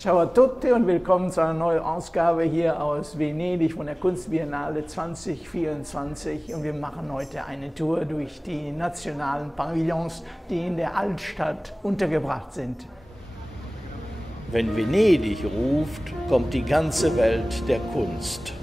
Ciao a tutti und willkommen zu einer neuen Ausgabe hier aus Venedig von der Kunstbiennale 2024. Und wir machen heute eine Tour durch die nationalen Pavillons, die in der Altstadt untergebracht sind. Wenn Venedig ruft, kommt die ganze Welt der Kunst.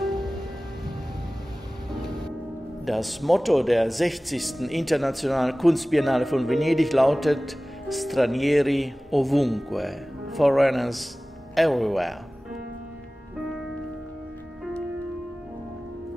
Das Motto der 60. Internationalen Kunstbiennale von Venedig lautet Stranieri ovunque, Foreigners everywhere.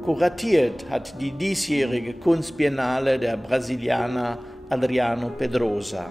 Kuratiert hat die diesjährige Kunstbiennale der Brasilianer Adriano Pedrosa.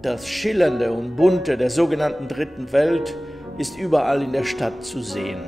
Das Schillernde und Bunte der sogenannten Dritten Welt ist überall in der Stadt zu sehen.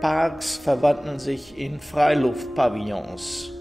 Parks verwandeln sich in Freiluftpavillons.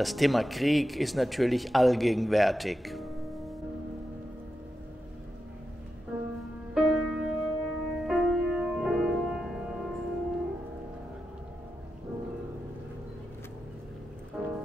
Das Thema Krieg ist natürlich allgegenwärtig.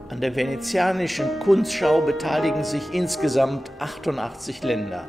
An der venezianischen Kunstschau beteiligen sich insgesamt 88 Länder.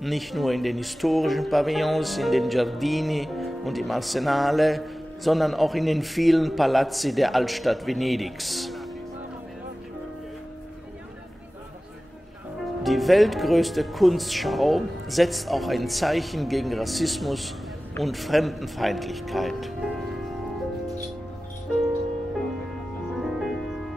Nicht nur in den historischen Pavillons, in den Giardini und im Arsenale, sondern auch in den vielen Palazzi der Altstadt Venedigs. Die weltgrößte Kunstschau setzt auch ein Zeichen gegen Rassismus und Fremdenfeindlichkeit.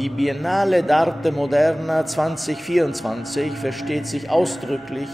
Die Biennale d'Arte Moderna 2024 versteht sich ausdrücklich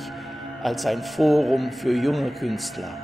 als ein Forum für junge Künstler.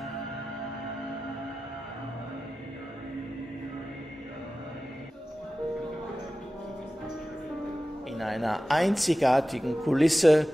In einer einzigartigen Kulisse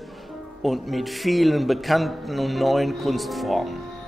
und mit vielen bekannten und neuen Kunstformen.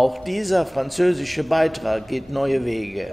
Auch dieser französische Beitrag geht neue Wege.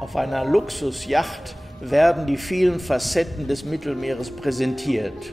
Auf einer Luxusjacht werden die vielen Facetten des Mittelmeeres präsentiert.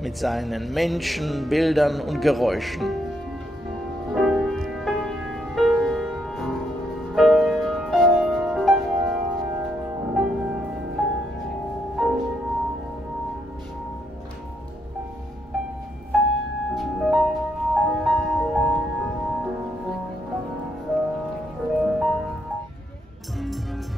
Mit seinen Menschen, Bildern und Geräuschen.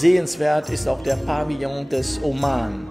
Sehenswert ist auch der Pavillon des Oman.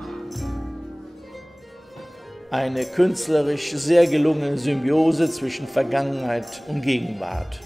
Eine künstlerisch sehr gelungene Symbiose zwischen Vergangenheit und Gegenwart.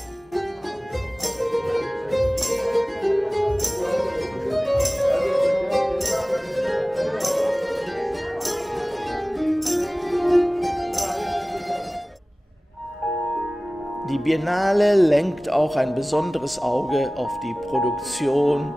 Die Biennale lenkt auch ein besonderes Auge auf die Produktion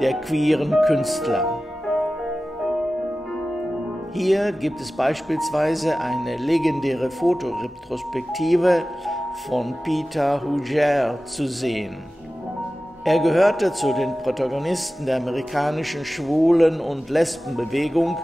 der queeren Künstler. Hier gibt es beispielsweise eine legendäre Fotoretrospektive von Peter Hugère zu sehen. Er gehörte zu den Protagonisten der amerikanischen Schwulen- und Lesbenbewegung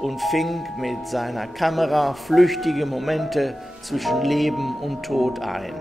und fing mit seiner Kamera flüchtige Momente zwischen Leben und Tod ein.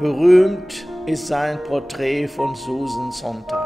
Berühmt ist sein Porträt von Susan Sontag.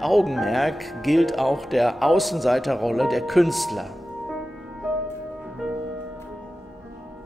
Augenmerk gilt auch der Außenseiterrolle der Künstler.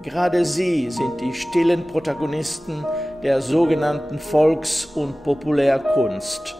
Gerade sie sind die stillen Protagonisten der sogenannten Volks- und Populärkunst.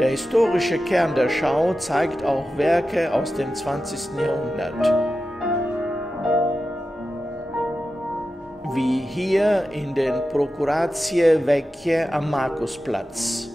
Der historische Kern der Schau zeigt auch Werke aus dem 20. Jahrhundert. Wie hier in den Procuratie Vecchie am Markusplatz.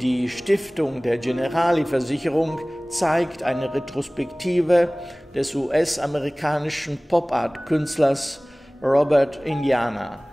Die Stiftung der Generali-Versicherung zeigt eine Retrospektive des US-amerikanischen Pop-Art-Künstlers Robert Indiana.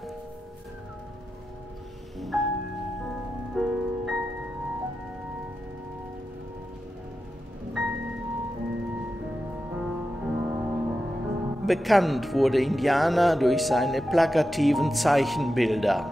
Bekannt wurde Indiana durch seine plakativen Zeichenbilder.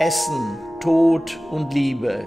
Essen, Tod und Liebe.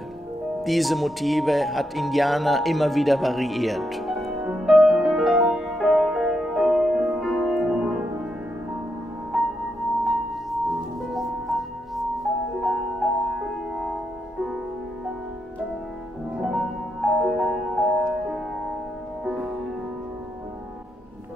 Diese Motive hat Indiana immer wieder variiert.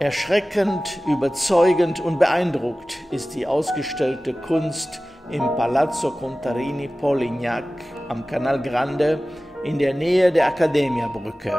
Erschreckend, überzeugend und beeindruckt ist die ausgestellte Kunst im Palazzo Contarini Polignac am Canal Grande in der Nähe der Accademia-Brücke.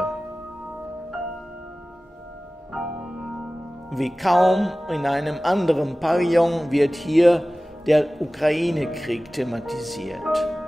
Wie kaum in einem anderen Pavillon wird hier der Ukraine-Krieg thematisiert.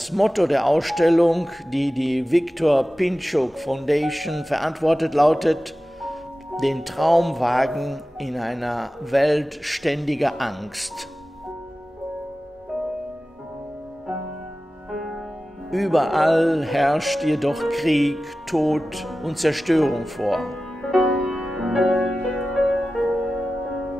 Das Motto der Ausstellung, die die Viktor Pinchuk Foundation verantwortet, lautet, den Traum wagen in einer Welt ständiger Angst. Überall herrscht jedoch Krieg, Tod und Zerstörung vor.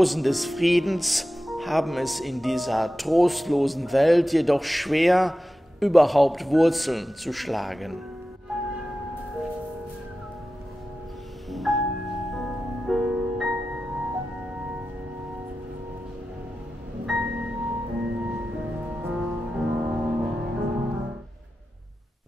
Die Rosen des Friedens haben es in dieser trostlosen Welt jedoch schwer, überhaupt Wurzeln zu schlagen.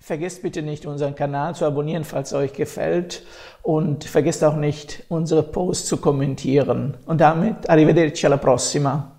Vergesst bitte nicht, unseren Kanal zu abonnieren, falls es euch gefällt. Und vergesst auch nicht, unsere Posts zu kommentieren. Und damit, arrivederci alla prossima.